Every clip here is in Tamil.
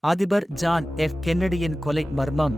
அதிபர் ஜான் எஃப் கென்னடியின் கொலை மர்மம்.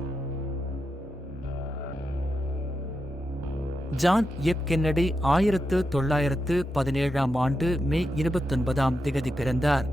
ஜான் எஃப் கென்னடி ஆயிரத்து தொள்ளாயிரத்து பதினேழாம் ஆண்டு மே இருபத்தொன்பதாம் திகதி பிறந்தார்.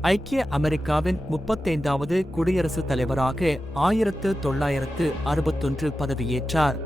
ஐக்கிய அமெரிக்காவின் முப்பத்தைந்தாவது குடியரசுத் தலைவராக ஆயிரத்து தொள்ளாயிரத்து அறுபத்தொன்று பதவியேற்றார்.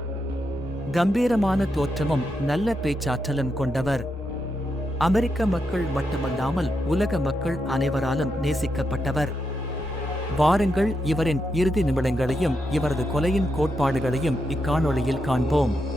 கம்பீரமான தோற்றமும் நல்ல பேச்சாற்றலும் கொண்டவர். அமெரிக்க மக்கள் மட்டுமல்லாமல் உலக மக்கள் அனைவராலும் நேசிக்கப்பட்டவர். வாருங்கள் இவரின் இறுதி நிமிடங்களையும் இவரது கொலையின் கோட்பாடுகளையும் இக்காணொளியில் காண்போம்.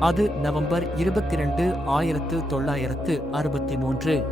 அது நவம்பர் இருபத்தி ரெண்டு ஆயிரத்து தொள்ளாயிரத்து அறுபத்தி மூன்று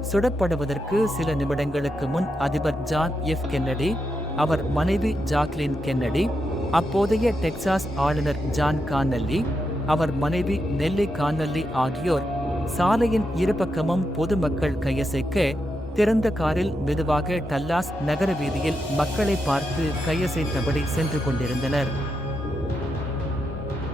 சுடப்படுவதற்கு சில நிமிடங்களுக்கு முன் அதிபர் ஜான் எஃப் கென்னடி அவர் மனைவி ஜாக்லின் கென்னடி அப்போதைய டெக்சாஸ் ஆளுநர் ஜான் கான்னல்லி அவர் மனைவி நெல்லி கான்னல்லி ஆகியோர் சாலையின் இருபக்கமும் பொதுமக்கள் கையசைக்க திறந்த காரில் மெதுவாக டல்லாஸ் நகர வீதியில் மக்களை பார்த்து கையசைத்தபடி சென்று கொண்டிருந்தனர்.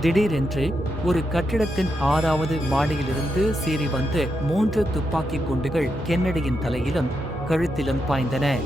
திடீரென்று ஒரு கட்டிடத்தின் ஆறாவது மாடியிலிருந்து சீறி வந்து மூன்று துப்பாக்கிக் குண்டுகள் கென்னடியின் தலையிலும் கழுத்திலும் பாய்ந்தன.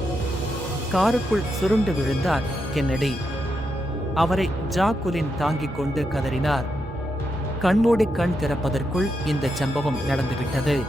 காருக்குள் சுருண்டு விழுந்தார் கென்னடி. அவரை ஜாக்குலின் தாங்கிக் கொண்டு கதறினார். கண்மூடி கண் திறப்பதற்குள் இந்த சம்பவம் நடந்துவிட்டது.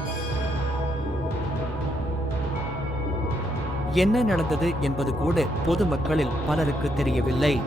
என்ன நடந்தது என்பது கூட பொதுமக்களில் பலருக்கு தெரியவில்லை.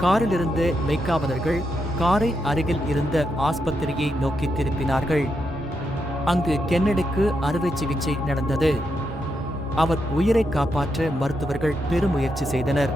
காரிலிருந்து மெய்க்காவலர்கள் காரை அருகில் இருந்த ஆஸ்பத்திரியை நோக்கி திருப்பினார்கள். அங்கு கென்னடிக்கு அறுவை சிகிச்சை நடந்தது. அவர் உயிரை காப்பாற்ற மருத்துவர்கள் பெருமுயற்சி செய்தனர்.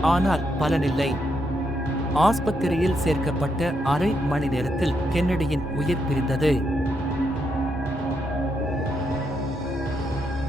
ஆனால் பலனில்லை. ஆஸ்பத்திரியில் சேர்க்கப்பட்ட அரை மணி நேரத்தில் கென்னடியின் உயிர் பிரிந்தது.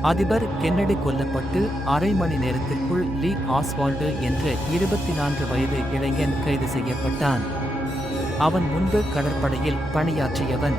அதிபர் கென்னடி கொல்லப்பட்டு அரை மணி நேரத்திற்குள் லீ ஆஸ்வால்டு என்ற இருபத்தி நான்கு வயது இளைஞன் கைது செய்யப்பட்டான். அவன் முன்பு கடற்படையில் பணியாற்றியவன்.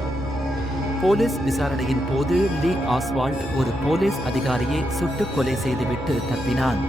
போலீஸ் விசாரணையின் போது லீ ஆஸ்வால்ட் ஒரு போலீஸ் அதிகாரியை சுட்டுக் கொலை செய்துவிட்டு தப்பினான்.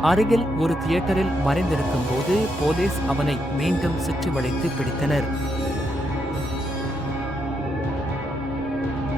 அருகில் ஒரு தியேட்டரில் மறைந்திருக்கும் போது போலீஸ் அவனை மீண்டும் சுற்றி வளைத்து பிடித்தனர்.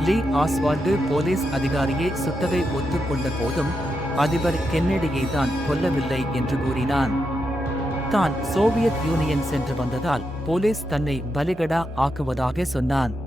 லீ ஆஸ்வால்டு போலீஸ் அதிகாரியை சுட்டதை ஒத்துக்கொண்ட போதும் அதிபர் கென்னடியை தான் கொல்லவில்லை என்று கூறினான். தான் சோவியத் யூனியன் சென்று வந்ததால் போலீஸ் தன்னை பலிகடா ஆக்குவதாக சொன்னான்.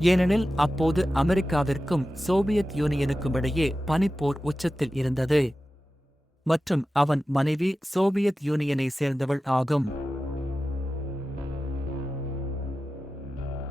ஏனெனில் அப்போது அமெரிக்காவிற்கும் சோவியத் யூனியனுக்கும் இடையே பனிப்போர் உச்சத்தில் இருந்தது. மற்றும் அவன் மனைவி சோவியத் யூனியனை சேர்ந்தவள் ஆகும்.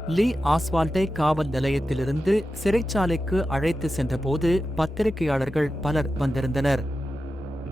லீ ஆஸ்வால்டை காவல் நிலையத்திலிருந்து சிறைச்சாலைக்கு அழைத்து சென்றபோது பத்திரிகையாளர்கள் பலர் வந்திருந்தனர்.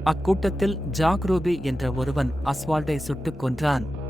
அக்கூட்டத்தில் ஜாக்ரூபி என்ற ஒருவன் அஸ்வால்டை சுட்டுக் கொன்றான்.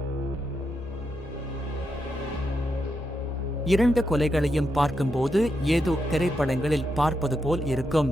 இரண்டு கொலைகளையும் பார்க்கும்போது ஏதோ திரைப்படங்களில் பார்ப்பது போல் இருக்கும்.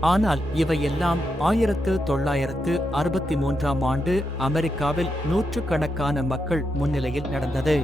ஆனால் இவையெல்லாம் ஆயிரத்து தொள்ளாயிரத்து அறுபத்தி மூன்றாம் ஆண்டு அமெரிக்காவில் நூற்றுக்கணக்கான மக்கள் முன்னிலையில் நடந்தது.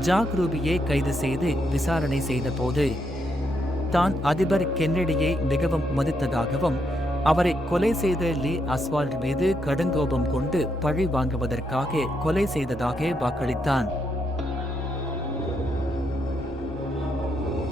ஜாக் ரூபியை கைது செய்து விசாரணை செய்தபோது தான் அதிபர் கென்னடியை மிகவும் மதித்ததாகவும் அவரை கொலை செய்த லீ அஸ்வால்ட் மீது கடுங்கோபம் கொண்டு பழி வாங்குவதற்காக கொலை செய்ததாக வாக்களித்தான்.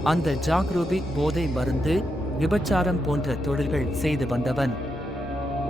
அந்த ஜாக்ரூபி போதை மருந்து விபச்சாரம் போன்ற தொழில்கள் செய்து வந்தவன்.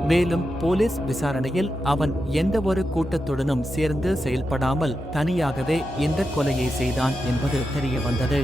மேலும் போலீஸ் விசாரணையில் அவன் எந்த ஒரு கூட்டத்துடனும் சேர்ந்து செயல்படாமல் தனியாகவே இந்த கொலையை செய்தான் என்பது தெரிய வந்தது.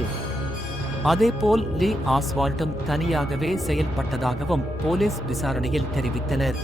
அதேபோல் லீ ஆஸ்வால்ட்டும் தனியாகவே செயல்பட்டதாகவும் போலீஸ் விசாரணையில் தெரிவித்தனர்.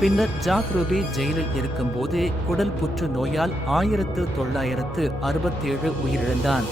பின்னர் ஜாக் ரூபி ஜெயிலில் இருக்கும்போது குடல் புற்று நோயால் ஆயிரத்து தொள்ளாயிரத்து அறுபத்தேழு உயிரிழந்தான்.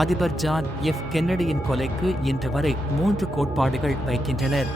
அதிபர் ஜான் எஃப் கென்னடியின் கொலைக்கு இன்று வரை மூன்று கோட்பாடுகள் வைக்கின்றனர்.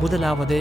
முதலாவது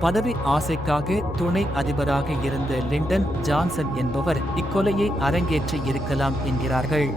பதவி ஆசைக்காக துணை அதிபராக இருந்த லிண்டன் ஜான்சன் என்பவர் இக்கொலையை அரங்கேற்றி இருக்கலாம் என்கிறார்கள்.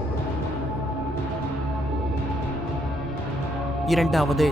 இரண்டாவது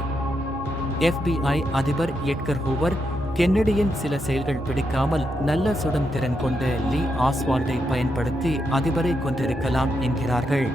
எஃபிஐ அதிபர் எட்கர் ஹூவர் கென்னடியின் சில செயல்கள் பிடிக்காமல் நல்ல சுடும் திறன் கொண்ட லீ ஆஸ்வால்டை பயன்படுத்தி அதிபரை கொண்டிருக்கலாம் என்கிறார்கள்.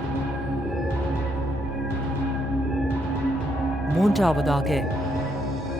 மூன்றாவதாக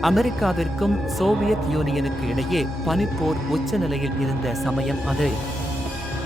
அமெரிக்காவிற்கும் சோவியத் யூனியனுக்கு இடையே பனிப்போர் உச்சநிலையில் இருந்த சமயம் அது.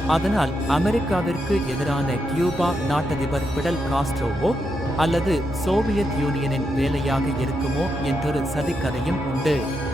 அதனால் அமெரிக்காவிற்கு எதிரான கியூபா நாட்டதிபர் பிடல் காஸ்ட்ரோவோ அல்லது சோவியத் யூனியனின் வேலையாக இருக்குமோ என்றொரு சதிக்கதையும் உண்டு.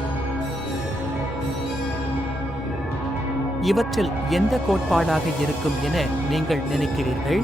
இவற்றில் எந்த கோட்பாடாக இருக்கும் என நீங்கள் நினைக்கிறீர்கள்?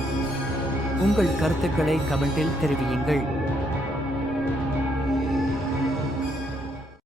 உங்கள் கருத்துக்களை கமெண்டில் தெரிவியுங்கள்.